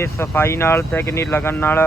ਕਿੰਨੀ ਸਫ਼ਾਈ ਨਾਲ ਤੇ ਕਿੰਨੀ ਲਗਨ ਨਾਲ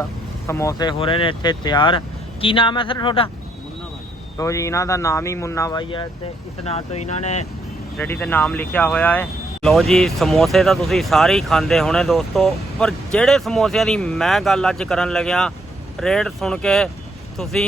ਸਮੋਸੇ ਹੋ ਰਹੇ ਨੇ ਇੱਥੇ ਤਿਆਰ। ਕੀ ਨਾਮ ਹੈ ਸਰ ਤੁਹਾਡਾ? ਮੁੰਨਾ ਭਾਈ ਤੋ ਜੀ ਇਹਨਾਂ ਦਾ ਨਾਮ ਹੀ ਮੁੰਨਾ ਬਾਈ ਹੈ ਤੇ ਇਸ ਨਾਂ ਤੋਂ ਇਹਨਾਂ ਨੇ ਰੈਡੀ ਤੇ ਨਾਮ ਲਿਖਿਆ ਹੋਇਆ ਹੈ। ਲਓ ਜੀ ਸਮੋਸੇ ਤਾਂ ਤੁਸੀਂ ਸਾਰੇ ਹੀ ਖਾਂਦੇ ਹੋਣੇ ਦੋਸਤੋ ਪਰ ਜਿਹੜੇ ਸਮੋਸਿਆਂ ਦੀ ਮੈਂ ਗੱਲ ਅੱਜ ਕਰਨ ਲੱਗਿਆ ਰੇਟ ਸੁਣ ਕੇ ਤੁਸੀਂ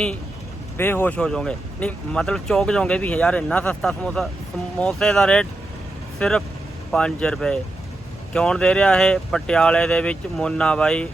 ਬੇਹੋਸ਼ ਹੋ ਜਾਓਗੇ। ਨਹੀਂ ਮਤਲਬ ਚੌਕ ਜਾਓਗੇ ਵੀ ਯਾਰ ਇੰਨਾ ਸਸਤਾ ਸਮੋਸਾ ਸਮੋਸੇ ਦਾ ਰੇਟ ਸਿਰਫ 5 ਰੁਪਏ। ਚੌਣ ਦੇ ਰਿਹਾ ਹੈ ਪਟਿਆਲੇ ਦੇ ਵਿੱਚ ਮੋਨਾ ਬਾਈ,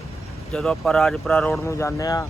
ਜਦੋਂ ਆਪਾਂ ਰਾਜਪੁਰਾ ਰੋਡ ਨੂੰ ਜਾਂਦੇ ਆ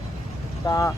ਤਾਂ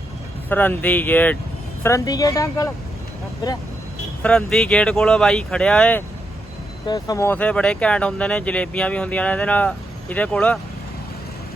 Sirhindi gate. Sirhindi gate uncle? Sirhindi gate ਕੋਲ ਬਾਈ ਖੜਿਆ ਹੈ ਤੇ ਸਮੋਸੇ ਬੜੇ ਘੈਂਟ ਹੁੰਦੇ ਨੇ, ਜਲੇਬੀਆਂ ਵੀ ਹੁੰਦੀਆਂ ਨੇ ਇਹਦੇ ਨਾਲ। ਇਹਦੇ ਕੋਲ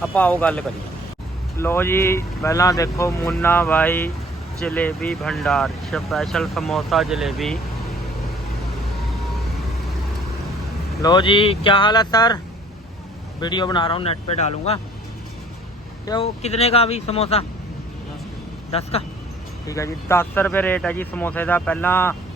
ਆਪਾਂ ਉਹ ਗੱਲ ਕਰੀਏ। ਲੋ ਜੀ, ਪਹਿਲਾਂ ਦੇਖੋ ਮੋਨਾ ਬਾਈ ਜਲੇਬੀ ਭੰਡਾਰ, ਸਪੈਸ਼ਲ ਸਮੋਸਾ ਜਲੇਬੀ। लो जी क्या हाल है सर वीडियो बना रहा हूँ नेट पे डालूंगा क्या वो कितने का अभी समोसा ਦਸ ਕਾ ਠੀਕ ਹੈ ਜੀ 10 ਰੁਪਏ ਰੇਟ ਹੈ ਜੀ ਸਮੋਸੇ ਦਾ ਪਹਿਲਾਂ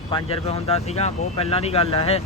5 ਰੁਪਏ ਹੁੰਦਾ ਸੀਗਾ ਬਹੁਤ ਪਹਿਲਾਂ ਦੀ ਗੱਲ ਹੈ ਇਹ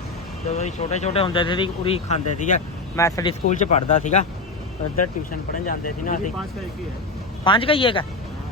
ਜਦੋਂ ਅਸੀਂ ਛੋਟੇ ਛੋਟੇ ਹੁੰਦੇ ਸੀ ਅਸੀਂ ਉਰੀ ਖਾਂਦੇ ਸੀਗੇ ਮੈਂ ਸਾਡੀ ਸਕੂਲ 'ਚ ਪੜ੍ਹਦਾ ਸੀਗਾ ਉੱਧਰ ਟਿਊਸ਼ਨ ਪੜ੍ਹਨ ਜਾਂਦੇ ਸੀ ਨਾ ਅਸੀਂ पाँच का एक ही है ਪੰਜ ਕਾ ਹੀ ਹੈਗਾ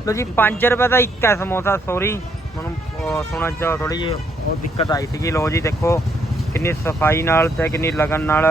ਲੋ ਜੀ 5 ਰੁਪਏ ਦਾ ਇੱਕ ਹੈ ਸਮੋਸਾ ਸੌਰੀ ਮੈਨੂੰ ਉਹ ਸੁਣਨ ਚ ਥੋੜੀ ਜਿਹੀ ਉਹ ਦਿੱਕਤ ਆਈ ਸੀਗੀ ਲੋ ਜੀ ਦੇਖੋ ਕਿੰਨੀ ਸਫ਼ਾਈ ਨਾਲ ਤੇ ਕਿੰਨੀ ਲਗਨ ਨਾਲ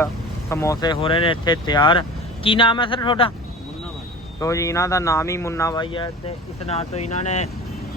ਸਮੋਸੇ ਹੋ ਰਹੇ ਨੇ ਇੱਥੇ ਤਿਆਰ। ਕੀ ਨਾਮ ਹੈ ਸਰ ਤੁਹਾਡਾ? ਮੁੰਨਾ ਬਾਈ ਤੋ ਜੀ ਇਹਨਾਂ ਦਾ ਨਾਮ ਹੀ ਮੁੰਨਾ ਬਾਈ ਹੈ ਤੇ ਇਸ ਨਾਂ ਤੋਂ ਇਹਨਾਂ ਨੇ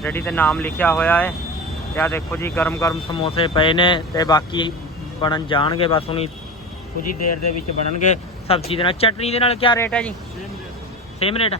ਰੈਡੀ ਤੇ ਨਾਮ ਲਿਖਿਆ ਹੋਇਆ ਹੈ। ਤੇ ਆ ਦੇਖੋ ਜੀ ਗਰਮ-ਗਰਮ ਸਮੋਸੇ ਪਏ ਨੇ ਤੇ ਬਾਕੀ ਬਣਨ ਜਾਣਗੇ ਬਸ ਹੁਣੀ ਕੁਝ ਹੀ ਦੇਰ ਦੇ ਵਿੱਚ ਬਣਨਗੇ। ਸਬਜ਼ੀ ਦੇ ਨਾਲ ਚਟਨੀ ਦੇ ਨਾਲ ਕੀ ਰੇਟ ਹੈ ਜੀ? ਸੇਮ ਰੇਟ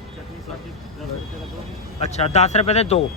ਅੱਛਾ 10 ਰੁਪਏ ਦੇ ਦੋ।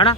ਹਨਾ?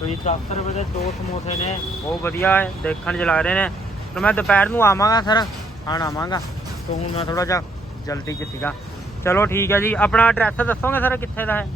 ਕੋਈ 10 ਰੁਪਏ ਦੇ ਦੋ ਸਮੋਸੇ ਨੇ ਬਹੁਤ ਵਧੀਆ ਹੈ ਦੇਖਣ ਚ ਲੱਗ ਰਹੇ ਨੇ। ਤੇ ਮੈਂ ਦੁਪਹਿਰ ਨੂੰ ਆਵਾਂਗਾ ਸਰ ਖਾਣ ਆਵਾਂਗਾ। ਤੋਂ ਹੁਣ ਮੈਂ ਥੋੜਾ ਜਿਹਾ ਜਲਦੀ ਚ ਚਲੋ ਠੀਕ ਹੈ ਜੀ ਆਪਣਾ ਐਡਰੈਸ ਦੱਸੋਗੇ ਸਰ ਕਿੱਥੇ ਦਾ ਹੈ?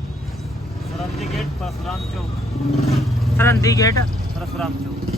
Sirhindi gate Parsram Chowk. Sirhindi gate Parsram Chowk.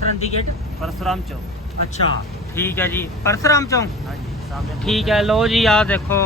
Sirhindi gate Parsram Chowk. ਅੱਛਾ ਠੀਕ ਹੈ ਜੀ ਪਰਸਰਾਮ ਚੌਕ। ਹਾਂਜੀ ਠੀਕ ਹੈ ਲੋ ਜੀ ਆਹ ਦੇਖੋ।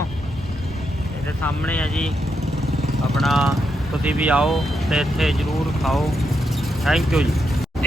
ਇਹਦੇ ਸਾਹਮਣੇ ਆ ਜੀ ਆਪਣਾ ਤੁਸੀਂ ਵੀ ਆਓ ਤੇ ਇੱਥੇ ਜ਼ਰੂਰ ਖਾਓ। ਥੈਂਕ ਯੂ ਜੀ।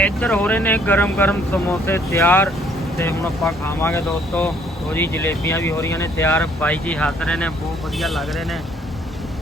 ਇੱਧਰ ਹੋ ਰਹੇ ਨੇ ਗਰਮ ਗਰਮ ਸਮੋਸੇ ਤਿਆਰ ਤੇ ਹੁਣ ਆਪਾਂ ਖਾਵਾਂਗੇ ਦੋਸਤੋ। ਲੋ ਜੀ, ਜਲੇਬੀਆਂ ਵੀ ਹੋ ਰਹੀਆਂ ਨੇ ਤਿਆਰ। ਬਾਈ ਜੀ ਹੱਸ ਰਹੇ ਨੇ, ਬਹੁਤ ਵਧੀਆ ਲੱਗ ਰਹੇ ਨੇ।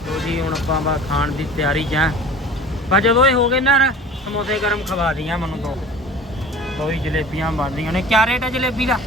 ਲੋ ਜੀ, ਹੁਣ ਆਪਾਂ ਬਸ ਖਾਣ ਦੀ ਤਿਆਰੀ 'ਚ ਆ ਜਦੋਂ ਇਹ ਹੋ ਗਏ ਨਾ, ਸਮੋਸੇ ਗਰਮ ਖਵਾ ਦੀਆਂ ਮੈਨੂੰ ਦੋ। ਲੋ ਜੀ, ਜਲੇਬੀਆਂ ਬਣਦੀਆਂ ਨੇ। ਕਿਆ ਰੇਟ ਹੈ ਜਲੇਬੀ ਦਾ?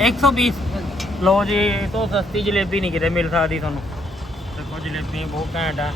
120 ਲੋ ਜੀ, ਇਹ ਤੋਂ ਸਸਤੀ ਜਲੇਬੀ ਨਹੀਂ ਕਿਤੇ ਮਿਲ ਸਕਦੀ ਤੁਹਾਨੂੰ। ਦੇਖੋ ਜਲੇਬੀ ਬਹੁਤ ਘੈਂਟ ਆ।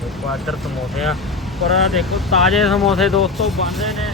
ਦੇਖੋ ਇੱਧਰ ਸਮੋਸੇ ਆ। ਪਰ ਆਹ ਦੇਖੋ ਤਾਜ਼ੇ ਸਮੋਸੇ ਦੋਸਤੋ ਬਣ ਰਹੇ ਨੇ।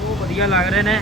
ਬਹੁਤ ਵਧੀਆ ਲੱਗ ਰਹੇ ਨੇ।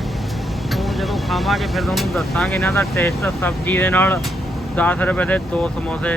ਹੁਣ ਜਦੋਂ ਖਾਵਾਂਗੇ ਫਿਰ ਤੁਹਾਨੂੰ ਦੱਸਾਂਗੇ ਇਹਨਾਂ ਦਾ ਟੇਸਟ ਸਬਜ਼ੀ ਦੇ ਨਾਲ। 10 ਰੁਪਏ ਦੇ ਦੋ ਸਮੋਸੇ।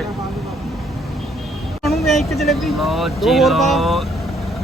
ਉਹਨੂੰ ਮੈਂ ਇੱਕ ਜਲੇਬੀ। ਲੋ ਦੋ ਜੀ ਹੋਰ ਲੋ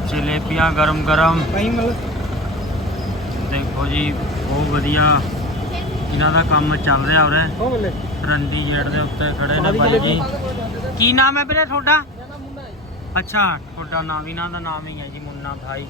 ਜਲੇਬੀਆਂ ਗਰਮ ਗਰਮ। ਭਾਈ ਮਤਲਬ ਦੇਖੋ ਜੀ ਬਹੁਤ ਵਧੀਆ। ਇਹਨਾਂ ਦਾ ਕੰਮ ਚੱਲ ਰਿਹਾ ਉਰੇ। ਹੋ ਬੱਲੇ ਰੰਦੀ ਗੇਟ ਦੇ ਉੱਤੇ ਖੜੇ ਨੇ ਬਾਈ ਜੀ ਕੀ ਨਾਮ ਹੈ ਵੀਰੇ ਤੁਹਾਡਾ? ਅੱਛਾ ਤੁਹਾਡਾ ਨਾਮ ਇਹਨਾਂ ਦਾ ਨਾਮ ਹੀ ਹੈ ਜੀ ਮੁੰਨਾ ਭਾਈ।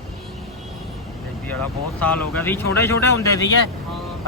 ਜਲੇਬੀ ਵਾਲਾ ਬਹੁਤ ਸਾਲ ਹੋ ਗਿਆ ਸੀ ਛੋਟੇ ਛੋਟੇ ਹੁੰਦੇ ਸੀਗੇ।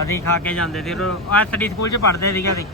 ਅਸੀਂ ਖਾ ਕੇ ਜਾਂਦੇ ਸੀ ਐਸਡੀ ਸਕੂਲ 'ਚ ਪੜ੍ਹਦੇ ਸੀਗੇ ਅਸੀਂ।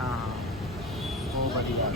ਹਾਂ ਬਹੁਤ ਵਧੀਆ।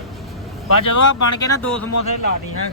ਬਸ ਜਦੋਂ ਆ ਬਣ ਕੇ ਨਾ ਦੋ ਸਮੋਸੇ ਲਾ ਦੀ ਹੈ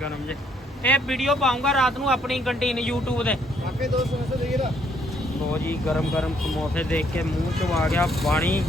ਗਰਮ ਜੇ ਇਹ ਵੀਡੀਓ ਪਾਉਂਗਾ ਰਾਤ ਨੂੰ ਆਪਣੀ ਕੰਟੀਨ YouTube ਤੇ। ਕਾਕੇ ਦੋ ਸਮੋਸੇ ਨਾ ਲੋ ਜੀ ਗਰਮ ਗਰਮ ਸਮੋਸੇ ਦੇਖ ਕੇ ਮੂੰਹ ਚ ਆ ਗਿਆ ਪਾਣੀ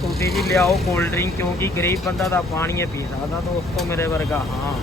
ਤੁਸੀਂ ਜੀ ਲਿਆਓ ਕੋਲਡ ਡਰਿੰਕ ਕਿਉਂਕਿ ਗਰੀਬ ਬੰਦਾ ਤਾਂ ਪਾਣੀ ਹੀ ਪੀ ਸਕਦਾ ਦੋਸਤੋ ਮੇਰੇ ਵਰਗਾ, ਹਾਂ।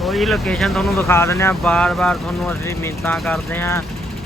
ਲੋ ਜੀ ਲੋਕੇਸ਼ਨ ਤੁਹਾਨੂੰ ਦਿਖਾ ਦਿੰਦੇ ਆ ਬਾਰ-ਬਾਰ ਤੁਹਾਨੂੰ ਅਸੀਂ ਮਿੰਤਾਂ ਕਰਦੇ ਆ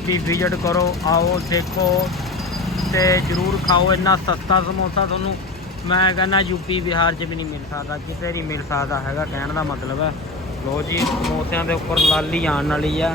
ਵੀ ਵਿਜ਼ਿਟ ਕਰੋ, ਆਓ, ਦੇਖੋ ਤੇ ਜਰੂਰ ਖਾਓ। ਇੰਨਾ ਸਸਤਾ ਸਮੋਸਾ ਤੁਹਾਨੂੰ ਮੈਂ ਕਹਿੰਦਾ ਯੂਪੀ ਬਿਹਾਰ 'ਚ ਵੀ ਨਹੀਂ ਮਿਲ ਸਕਦਾ, ਕਿਤੇ ਨਹੀਂ ਮਿਲ ਸਕਦਾ ਹੈਗਾ, ਕਹਿਣ ਦਾ ਮਤਲਬ ਹੈ। ਲੋ ਜੀ, ਸਮੋਸਿਆਂ ਦੇ ਉੱਪਰ ਲਾਲੀ ਆਉਣ ਵਾਲੀ ਆ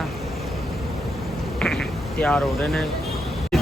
ਤਿਆਰ ਹੋ ਰਹੇ ਨੇ।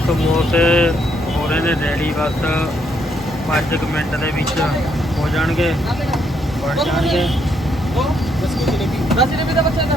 ਸਮੋਸੇ ਹੋ ਰਹੇ ਨੇ ਰੈਡੀ ਬਸ 5 ਮਿੰਟ ਦੇ ਵਿੱਚ ਹੋ ਜਾਣਗੇ ਬਣ ਜਾਣਗੇ दस की जलेबी दस जलेबी का बच्चा का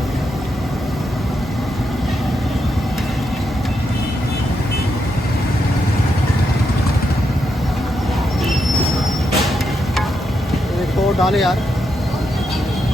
तो डाले यार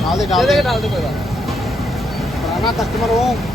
डाल दे डाल दे डाल दे कोई बात पुराना कस्टमर हो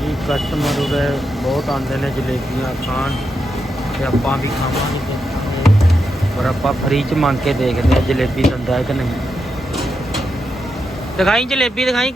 ਜੀ ਕਸਟਮਰ ਉਰੇ ਬਹੁਤ ਆਉਂਦੇ ਨੇ ਜਲੇਬੀਆਂ ਖਾਣ ਤੇ ਆਪਾਂ ਵੀ ਖਾਵਾਂਗੇ ਤੇ ਪਰ ਆਪਾਂ ਫਰੀ ਚ ਮੰਗ ਕੇ ਦੇਖਦੇ ਆ ਜਲੇਬੀ ਦਿੰਦਾ ਹੈ ਕਿ ਨਹੀਂ। ਦਿਖਾਈ ਜਲੇਬੀ, ਦਿਖਾਈ।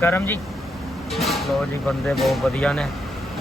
ਕਰਮ ਜੀ। ਲੋ ਜੀ, ਬੰਦੇ ਬਹੁਤ ਵਧੀਆ ਨੇ।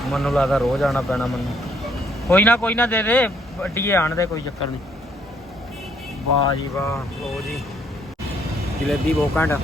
ਮੈਨੂੰ ਲੱਗਦਾ ਰੋਜ਼ ਆਣਾ ਪੈਣਾ ਮੈਨੂੰ। ਕੋਈ ਨਾ ਕੋਈ ਨਾ ਦੇ ਦੇ। ਵੱਡੀਏ ਆਣ ਦੇ, ਕੋਈ ਚੱਕਰ ਨਹੀਂ। ਵਾਹ ਜੀ ਵਾਹ ਲੋ ਜੀ। ਜਲੇਬੀ ਬਹੁਤ ਘੰਟਾ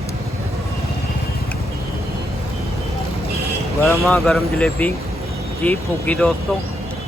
ਗਰਮਾ ਗਰਮ ਜਲੇਬੀ। ਜੀ ਫੂਕੀ ਦੋਸਤੋ,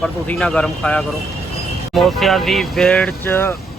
ਪਰ ਤੁਸੀਂ ਨਾ ਗਰਮ ਖਾਇਆ ਕਰੋ। ਸਮੋਸਿਆਂ ਦੀ ਵੇੜ 'ਚ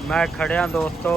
ਮੈਂ ਖੜਿਆ ਦੋਸਤੋ,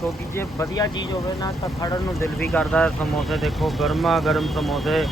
ਕਿਉਂਕਿ ਜੇ ਵਧੀਆ ਚੀਜ਼ ਹੋਵੇ ਨਾ, ਤਾਂ ਖੜਨ ਨੂੰ ਦਿਲ ਵੀ ਕਰਦਾ ਸਮੋਸੇ ਦੇਖੋ, ਗਰਮਾ ਗਰਮ ਸਮੋਸੇ।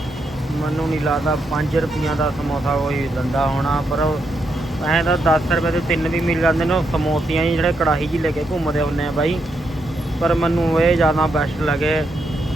ਮੈਨੂੰ ਨਹੀਂ ਲੱਗਦਾ 5 ਰੁਪਈਆਂ ਦਾ ਸਮੋਸਾ ਕੋਈ ਦੰਦਾ ਹੋਣਾ, ਪਰ ਐਂ ਤਾਂ 10 ਰੁਪਏ ਦੇ ਤਿੰਨ ਵੀ ਮਿਲ ਜਾਂਦੇ ਨੇ, ਉਹ ਸਮੋਸਿਆਂ ਹੀ ਜਿਹੜੇ ਕੜਾਹੀ ਜੀ ਲੈ ਕੇ ਘੁੰਮਦੇ ਹੁੰਦੇ ਆ ਬਾਈ। ਪਰ ਮੈਨੂੰ ਇਹ ਜ਼ਿਆਦਾ ਬੈਸਟ ਲੱਗੇ,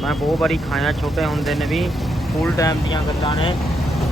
ਮੈਂ ਬਹੁਤ ਵਾਰੀ ਖਾਇਆ, ਛੋਟੇ ਹੁੰਦੇ ਨੇ ਵੀ। ਸਕੂਲ ਟਾਈਮ ਦੀਆਂ ਗੱਲਾਂ ਨੇ।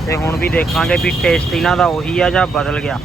ਤੇ ਹੁਣ ਵੀ ਦੇਖਾਂਗੇ ਵੀ ਟੇਸਟ ਇਹਨਾਂ ਦਾ ਉਹੀ ਆ ਜਾਂ ਬਦਲ ਗਿਆ।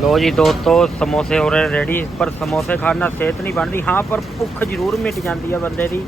ਲੋ ਜੀ ਦੋਸਤੋ, ਸਮੋਸੇ ਹੋ ਰਹੇ ਰੈਡੀ ਪਰ ਸਮੋਸੇ ਖਾਣ ਨਾਲ ਸਿਹਤ ਨਹੀਂ ਬਣਦੀ। ਹਾਂ, ਪਰ ਭੁੱਖ ਜ਼ਰੂਰ ਮਿਟ ਜਾਂਦੀ ਆ ਬੰਦੇ ਦੀ।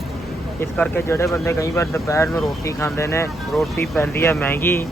ਇਸ ਕਰਕੇ ਜਿਹੜੇ ਬੰਦੇ ਕਈ ਵਾਰ ਦੁਪਹਿਰ ਨੂੰ ਰੋਟੀ ਖਾਂਦੇ ਨੇ, ਰੋਟੀ ਪੈਂਦੀ ਹੈ ਮਹਿੰਗੀ,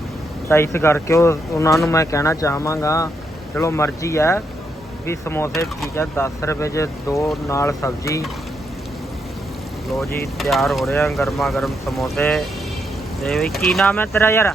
ਤਾਂ ਇਸ ਕਰਕੇ ਉਹ, ਉਹਨਾਂ ਨੂੰ ਮੈਂ ਕਹਿਣਾ ਚਾਹਾਂਗਾ, ਚਲੋ ਮਰਜ਼ੀ ਹੈ ਵੀ ਸਮੋਸੇ ਠੀਕ ਹੈ 10 ਰੁਪਏ 'ਚ ਦੋ ਨਾਲ ਸਬਜ਼ੀ। ਲੋ ਜੀ, ਤਿਆਰ ਹੋ ਰਹੇ ਆ ਗਰਮਾ ਗਰਮ ਸਮੋਸੇ। ਤੇ ਵੀ ਕੀ ਨਾਮ ਹੈ ਤੇਰਾ ਯਾਰ?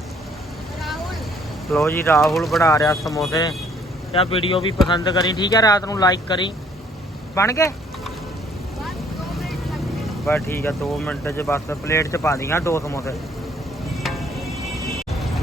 ਲੋ ਜੀ, ਰਾਹੁਲ ਬਣਾ ਰਿਹਾ ਸਮੋਸੇ। ਤੇ ਵੀਡੀਓ ਵੀ ਪਸੰਦ ਕਰੀ, ਠੀਕ ਹੈ? ਰਾਤ ਨੂੰ ਲਾਈਕ ਕਰੀ। ਬਣ ਗਏ? ਬਸ ਠੀਕ ਆ 2 ਮਿੰਟ 'ਚ ਬਸ ਪਲੇਟ 'ਚ ਪਾ ਦੀਆਂ ਦੋ ਸਮੋਸੇ।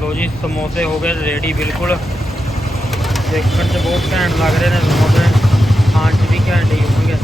ਲੋ ਜੀ, ਸਮੋਸੇ ਹੋ ਗਏ ਰੈਡੀ ਬਿਲਕੁਲ। ਦੇਖਣ 'ਚ ਬਹੁਤ ਘੈਂਟ ਲੱਗ ਰਹੇ ਨੇ ਸਮੋਸੇ। ਖਾਣ 'ਚ ਵੀ ਘੈਂਟ ਹੀ ਹੋਣਗੇ।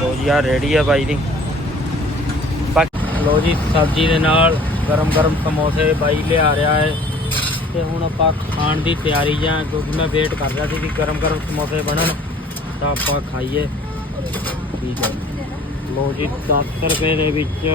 ਲੋ ਜੀ ਆ ਰੈਡੀ ਹੈ ਬਾਈ ਦੀ। ਬਾਕੀ ਲੋ ਜੀ, ਸਬਜ਼ੀ ਦੇ ਨਾਲ ਗਰਮ ਗਰਮ ਸਮੋਸੇ ਬਾਈ ਲਿਆ ਰਿਹਾ ਹੈ। ਤੇ ਹੁਣ ਆਪਾਂ ਖਾਣ ਦੀ ਤਿਆਰੀ ਜਾਂ ਕਿਉਂਕਿ ਮੈਂ ਵੇਟ ਕਰ ਰਿਹਾ ਸੀ ਵੀ ਗਰਮ ਗਰਮ ਸਮੋਸੇ ਬਣਨ, ਤਾਂ ਆਪਾਂ ਖਾਈਏ। ਠੀਕ ਹੈ। ਲੋ ਜੀ 10 ਰੁਪਏ ਦੇ ਵਿੱਚ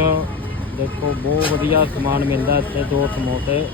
ਦੇਖੋ, ਬਹੁਤ ਵਧੀਆ ਸਮਾਨ ਮਿਲਦਾ ਇੱਥੇ ਦੋ ਸਮੋਸੇ।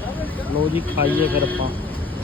ਲੋ ਜੀ, ਖਾਈਏ ਫਿਰ ਆਪਾਂ।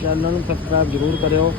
ਚੈਨਲ ਨੂੰ ਸਬਸਕ੍ਰਾਈਬ ਜ਼ਰੂਰ ਕਰਿਓ,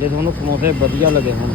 ਜੇ ਤੁਹਾਨੂੰ ਸਮੋਸੇ ਵਧੀਆ ਲੱਗੇ ਹੋਣ।